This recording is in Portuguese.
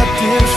ter